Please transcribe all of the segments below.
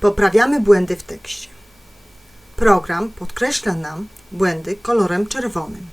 Poprawiamy błędy w tekście. Program podkreśla nam błędy kolorem czerwonym.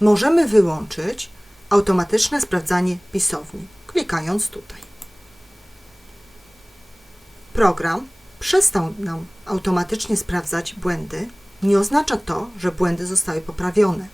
Możemy wyłączyć automatyczne sprawdzanie pisowni, klikając tutaj. Program przestał nam automatycznie sprawdzać błędy. Nie oznacza to, że błędy zostały poprawione.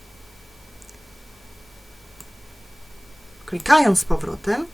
Klikając z powrotem,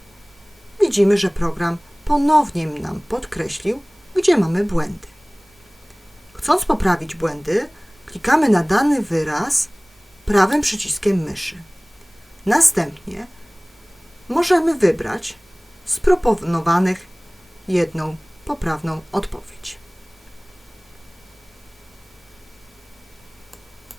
widzimy, że program ponownie nam podkreślił, gdzie mamy błędy. Chcąc poprawić błędy, klikamy na dany wyraz prawym przyciskiem myszy. Następnie możemy wybrać z proponowanych jedną poprawną odpowiedź.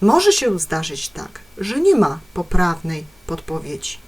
Może się zdarzyć tak, że nie ma poprawnej podpowiedzi.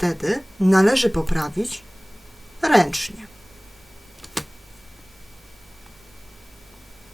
Wtedy należy poprawić ręcznie.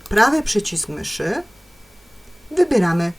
Prawy przycisk myszy wybieramy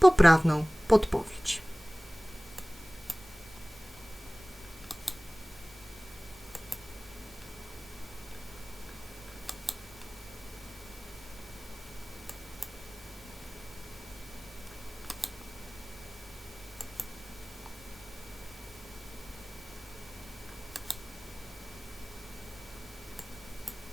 poprawną podpowiedź.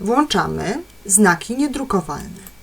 Włączamy znaki niedrukowalne.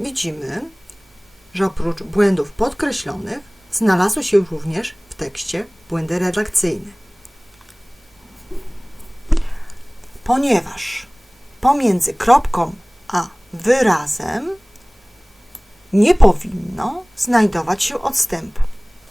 Widzimy, że oprócz błędów podkreślonych znalazły się również w tekście błędy redakcyjne. Ponieważ pomiędzy kropką a wyrazem nie powinno znajdować się odstępu,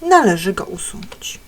należy go usunąć.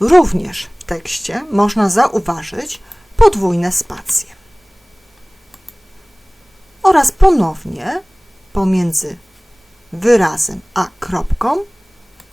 Również w tekście można zauważyć podwójne spacje. Oraz ponownie pomiędzy wyrazem a kropką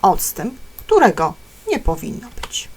odstęp, którego nie powinno być.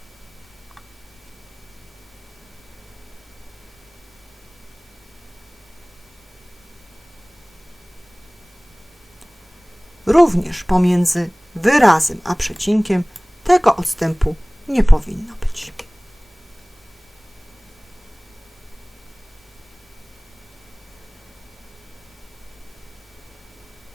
Również pomiędzy wyrazem a przecinkiem tego odstępu nie powinno być.